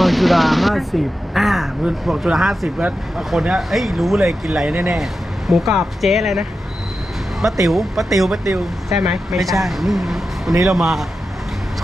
ซอยจุฬาห้าสิบอ่ามือบอกจุฬาห้าสิบแล้วคนเนี้ยเอ้ยรู้เลยกินอะไรแน่หมูกรอบเจ๊อะไรนะ ๆป้าติ๋วป้าติ๋วป้าติ๋วใช่ไหมไม่ใช่นี่วันนี้เรามา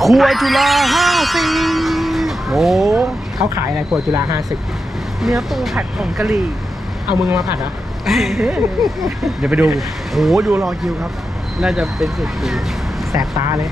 ครัวจุฬาห้าสิบโอ้เขาขายอะไรครัวจุฬาห้าสิบเนื้อปูผัดผงกะหรี่ เอามึงมาผัดเหรอเดี๋ยวไปดูโอ้โหดูรอคิวครับ น่าจะเป็นสิบปีแสบตาเลย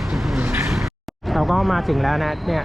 เราก็มาถึงแล้วนะ เนี่ย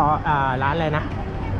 ซออ่าร้านอะไรนะ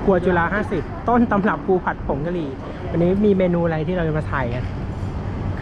ครัวจุฬาห้าสิบต้นตำรับปูผัดผงกะหรี่ วันนี้มีเมนูอะไรที่เราจะมาถ่ายกัน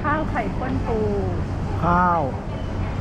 ข้าวไข่ข้นปูข้าว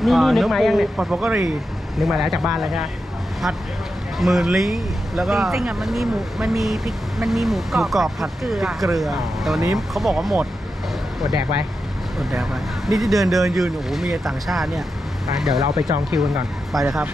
นี่อ่นี่นึกมายังเนี่ยผัดโปกรีนึกมาแล้วจากบ้านแล้วใช่ไหมผัดหมื่นลี้แล้วก็จริงๆอะมันมีหมูมันมีพริกมันมีหมูหกรมูอบกรอบผัดเกลือพริกเกลือ แต่วันนี้เขาบอกว่าหมดอดแดกไว้หมดแล้วไปนี่ที่เดินเดินยืนโอ้โหมีต่างชาติเนี่ยไปเดี๋ยวเราไปจองคิวกันก่อนไปเลยครับ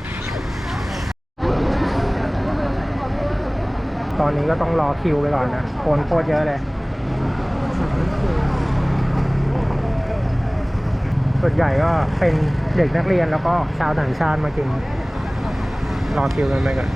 อนนี้ก็ต้องรอคิวไปก่อนนะคนโคตรเยอะเลย ส่วนใหญ่ก็เป็นเด็กนักเรียนแล้วก็ชาวต่างชาติมากิน รอคิวกันไปก่อน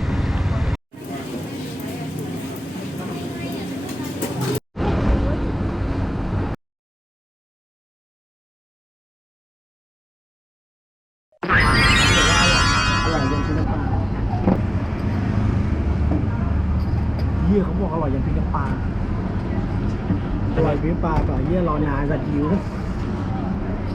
ปลาอร่อยพริกน้ำปลาป่ะเยี่ยรอนานสัตว์หิว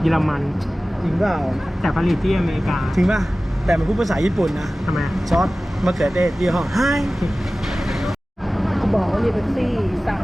เยอรมัน จริงเปล่าแต่ผลิตที่อเมริกาจริงป่ะ แต่มันพูดภาษาญี่ปุ่นนะ ทำไมซอสมะเขือเทศยี่ห้อไฮเขาบอกว่าเรียกเป็นซี่สั่ง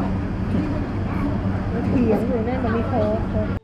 แล้วเถียงอยู่นั่นมันมีโค้กโค้ก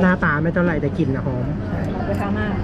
หน้าตาไม่เท่าไหร่แต่กลิ่นนะหอมเอาไปทำมาก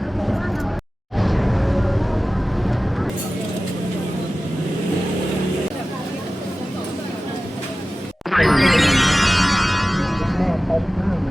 แม่ต้มข้าวไหม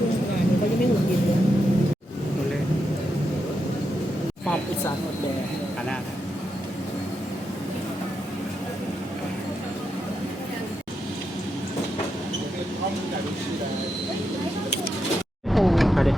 วงงานเขาจะไม่หงุดหงิดเลย หมดเลย ฟอบอิสานหมดแดง อะได้มาดิ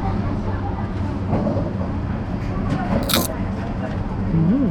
อืม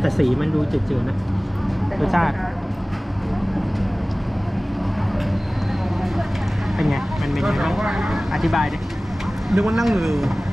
แต่ สีมันดูจืดๆนะรสชาติเป็นไง มันเป็นยังไงบ้างอธิบายดินึกว่านั่งอยู่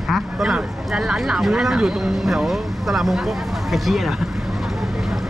ฮะตลาดร้านร้านเหลานึกว่าร้านนั่งเหลาอยู่ตรงแถวตลาดมงกุฎกระชี้เหรอ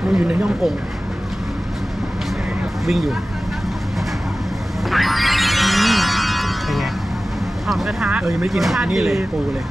มันอยู่ในย่องกงวิ่งอยู่เป็นไงหอมกระทะเออยังไม่ได้กินรสชาตินี่เลยดีปูเลย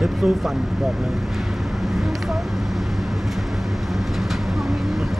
ดึบสู้ฟันบอกเลย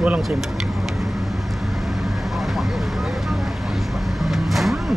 ว่าลองชิมอืม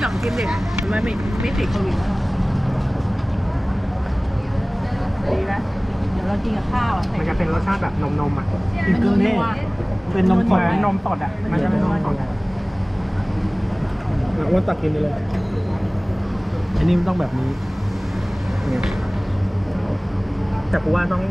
หย่อมกินเด็กไม่ไม่ไม่ติดโควิดดีแล้วเดี๋ยวเรากินกับข้าวอะใส่มันจะเป็นรสชาติแบบนมๆอะกินเครื่องเทศเป็นนมเหสมืดอนไหมนมสดอะ มันจะเป็นนมสดอะอะอ้ว่าตักกินไปเลย อันนี้มันต้องแบบนี้เนี่ย แต่กูว่าต้อง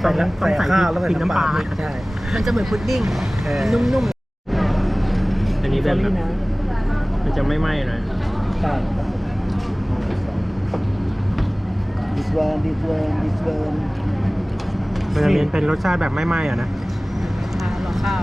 ใส่น้ำต้ใส่องใส่ข้าวแล้วใส่พริกน้ำน้ำปปลาลาใช่มันจะเหมือนพุดดิ้งเออนุ่มอันนี้เป็นแบบนะมันจะไม่ไหม้หน่อยใช่ this one this one this one มันจะเป็นเป็นรสชาติแบบไม่ไหม้อะนะๆอ่ารอข้าว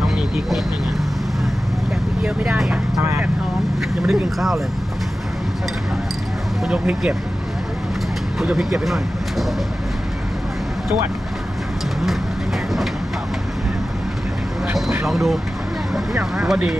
ต้องมีพริกนิดนึงอะแบบเยอะไม่ได้อะทำไมแบบท้องยังไม่ได้กินข้าวเลย คุณยกพริกเก็บ คุณยกพริกเก็บไปหน่อย จวด ลองดูพี่หยองอะว่าดี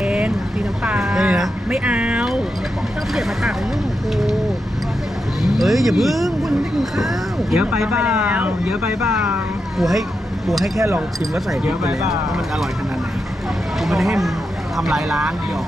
เอ็นปีน้ำปลานี่นะ ไม่เอาต้องเปลี่ยนมาตักลูกของกูเฮ้ยอย่าพึ่งคุณไม่ได้กินข้าวเยอะไปเปล่าเยอะไปเปล่ากูให้กูให้แค่ลองชิมว่าใส่พริกไปเยอะไปเปแล้ล่าวว่ามันอร่อยขนาดไหนกูไม่ได้ให้มันทำลายล้างเดียว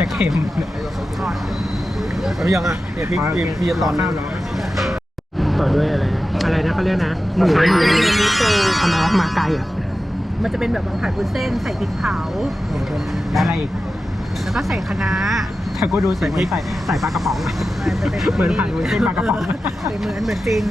จะเค็มแล้วพี่ยังอะเนี่ยพริกพริกพี่จะตอนข้าวร้อนต่อด้วยอะไรนะอะไรนะเขาเรียกนะหมูหมูมันมีปูเอามามาไกลอะมันจะเป็นแบบผัดบุนเส้นใส่พริกเผาแล้วอะไรอีกแล้วก็ใส่คะน้าแต่ก็ดูใส่พริกใส่ใส่ปลากระป๋องอะเหมือนผัดวุ้นเส้นปลากระป๋องเหมือนเหมือนจริง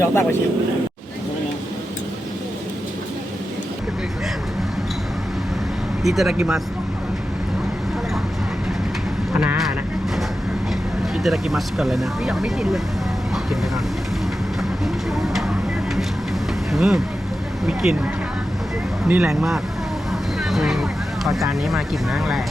ยองตักไปชิม อิตาดากิมัสคณะนะอิตาดากิมัสก่อนเลยนะพี่หยองไม่กินเลย กินไปก่อนอืมมีกลิ่นนี่แรงมากอืมพอจานนี้มากลิ่นนั่งแรง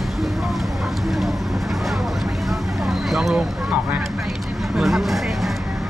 ลองลงออกไหมเหมือน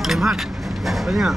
เลมอนแล้วเนี่ย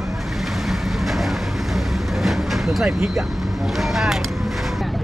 เหมือนใส่พริกอะใช่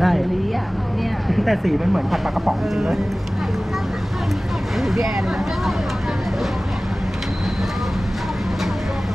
ใช่ลีอะเนี่ยแต่สีมันเหมือนผัดปลากระป๋องจริงเลยนี่ถือพี่แอนเลย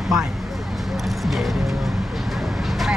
ไปเย้เลย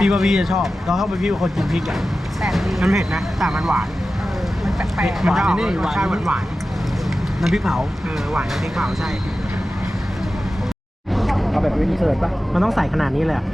พี่ว่าพี่จะชอบเราเข้าไปพี่เป็นคนกินพริกอะแปลกดีมันเผ็ดนะ แต่มันหวาน เออมันแปลกๆ มันจะออกรสชาติหวานหวานน้ำพริกเผาๆเออหวานน้ำพริกเผาใช่ เอาแบบวินเสิร์ตป่ะมันต้องใส่ขนาดนี้เลยอะ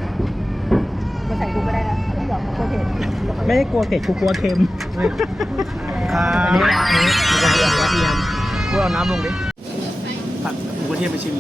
มาใส่กูก็ได้ หยองก็เผ็ดไม่ได้กลัวเผ็ดกูกลัวเค็มครับอันนี้อันนี้หมูกระเทียมกระเทียมพวกเอาน้ำลงดิตักหมูกระเทียมไปชิม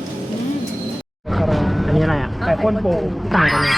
อันนี้อะไรอะไข่ข้นปูต่างกันเลย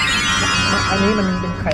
อันนี้มันเป็นไข่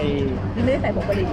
นี่ไม่ได้ใส่ผงกะหรี่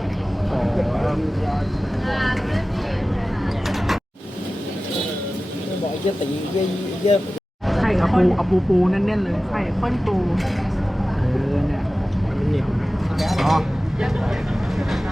บอกเยอะตีเยอะเยอะไข่เอาข้ปูนเอาปูปูแน่นๆเลยไข่ข้นปูเออเนี่ยมันเหนียวนะอ๋อ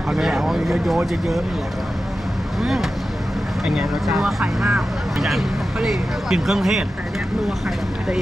เอาไปแล้วเยอะๆเยอะๆนี่แหละอืมเป็นไงรสชานัวติไข่มากกลิ่นผงกะหรี่กินเครื่องเทศแต่อันเนี้ยนัวไข่แบบตี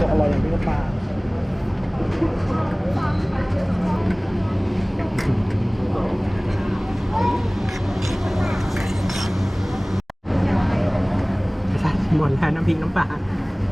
จะอร่อยอย่างที่ปลาใช่หมดแล้วน้ำพริกน้ำปลา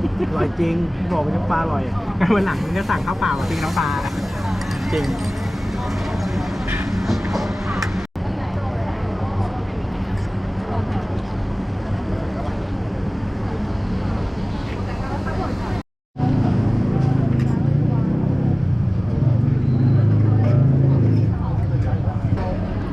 อร่อยจริงบอกว่าน้ำปลาอร่อยงั้นวันหลังมึงก็สั่งข้าวเปล่ากับพริกน้ำปลาจริง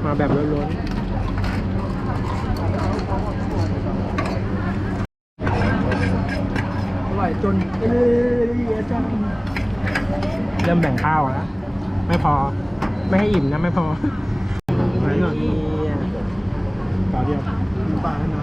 มาแบบล้วนอร่อยจนเอ้ยจัง ๆเริ่มแบ่งข้าวแล้วไม่พอ ไม่ให้อิ่มนะไม่พอมาหน่อยปลาเดียวมีปลาให้น้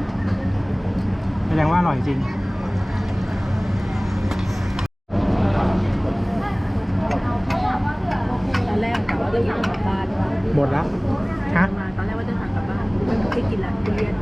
ำแสดงว่าอร่อยจริงตอนแรกกะว่าจะสั่งกลับบ้านหมดแล้วฮะมาตอนแรกว่าจะสั่งกลับบ้านไม่กินละทุเรียน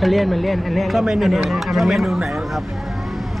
มันเลี่ยนมันเลี่ยนอันเนี้ยชอบเมนูอัไหนยะชอบเมอันนูนี้ไหนครับ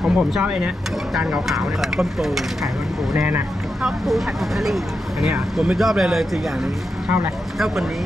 ผมผมชอบไอ้เนี้ยจานขาวๆเนี่ยไข่ข้นปูไข่ข้นปูแน่น่ะชอบปูผัดผงกะหรี่อันนี้อะผมไม่ชอบเลยเลยสิ่งอย่างนี้ชอบเลยรชอบคนนี้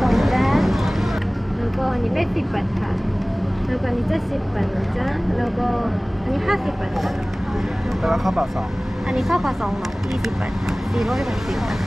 ของจ้าแล้วก็อันนี้แปดสิบบาทค่ะ แล้วก็อันนี้จะดสิบบาทนะจ้าแล้วก็อันนี้ห้าสิบบาทค่ะแล้วก็ข้าวเปล่าสองอันนี้ข้าวผัดสองเนาะยี่สิบบาทค่ะสี่ร้อยหกสิบบาท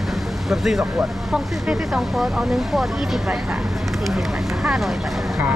เป๊ปซี่สองขวดฟองซื้อเซตสองขวดเอาหนึ่งขวดยี่สิบบาทค่ะสี่สิบบาทค่ะห้าร้อยบาทค่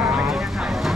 ะ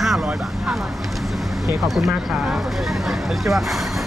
ห้บาอร่อยโอเคขอบคุณมากครับชื่อว่า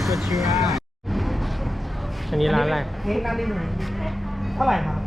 ตัวเชื่ออันนี้ร้านอะไรนี่ร้านนี้เท่าไหร่ครับ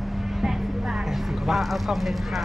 แปดสิบบาทแปาเอากล่องหนึ่งค่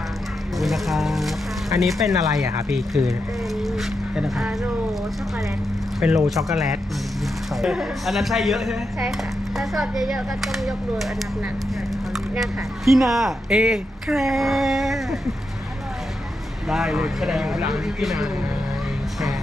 ขอบคุณนะครับอันนี้เป็นอะไรอะครับพี่คือเป็นโรช็อกโกแลตเป็นโรช็อกโกแลตอันนั้นใช่เยอะใช่ไหมใช่ค่ะ ถ้าสอบเยอะๆก็ต้องยกโรอันหนักๆเนี่ยค่ะพี่นาเอแคร์ ได้เลยแสดงหลังพี่นาแชร์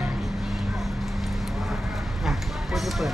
อะก็จะเปิด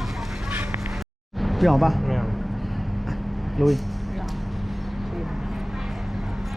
พี่หอมปะเนี่ยลุย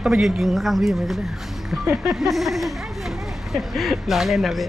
ต้องไปยืนกินข้างๆพี่ไหมจะได้ล้อเล่นนะพี่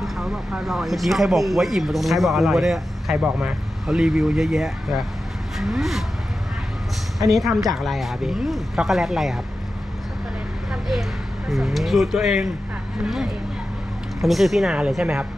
ที่เขาบอกอร่อยเมื่อกี้ใครบอกไว้อิ่มมาตรงนู้นใครบอกอร่อยวะเนี่ยใครบอกมาเขารีวิวเยอะแยะเอออืมอันนี้ทำจากอะไรอะครับพี่อืมช็อกโกแลตอะไรอะครับช็อกโกแลตทำเอง อืมสูตรตัวเอง ค่ะทำเองอันนี้คือพี่นาเลยใช่ไหมครับ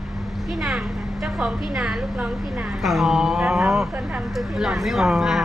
พี่นางค่ะเจ้าของพี่นาลูกน้องพี่นาอ๋อ แล้วทำคนทำคือพี่อร่นาอยไม่หอ๋วาอนมาก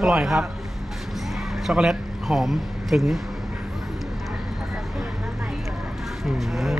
อร่อยครับ ช็อกโกแลตหอมถึงอืม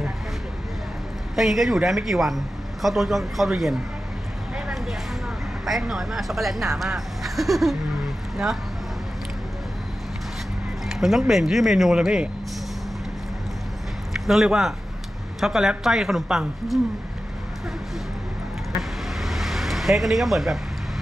อย่างนี้ก็อยู่ได้ไม่กี่วัน เข้าตัวก็เข้าตัวเย็น ได้วันเดียวข้างนอกแป้งน้อยมากช็อกโกแลตหนามากอืมเนาะเมันต้องเปลี่ยนชื่อเมนูเลยพี่ ต้องเรียกว่า ช็อกโกแลตไส้ขนมปังเค้กอันนี้ก็เหมือนแบบ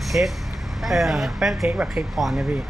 เค้กเอ่อแป้งเค้กแบบเค้กพรเนี่ยพี่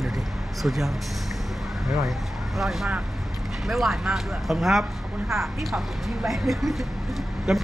เดี๋ยวดิสุดยอดอร่อยอร่อยมาก ไม่หวานมากด้วย ขอบคุณครับ ขอบคุณค่ะพี่ขอถุงที่แบงค์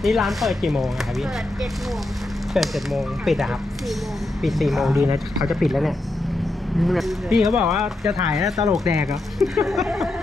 นี่ร้านเปิดกี่โมงอะครับพี่เปิดเจ็ดโมงค่ะเปิดเจ็ดโมงปิดอะครับสี่โมงปิดสี่โมงดีนะเขาจะปิดแล้วเนี่ย พี่เขาบอกว่าจะถ่ายแล้วตลกแดกเหรอ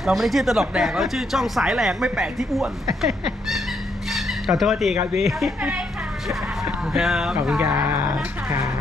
เราไม่ได้ชื่อตลกแดกเราชื่อช่องสายแหลกไม่แปลกที่อ้วนขอโทษทีครับพี่ไม่เป็นไรค่ะครับ ขอบคุณครับครับ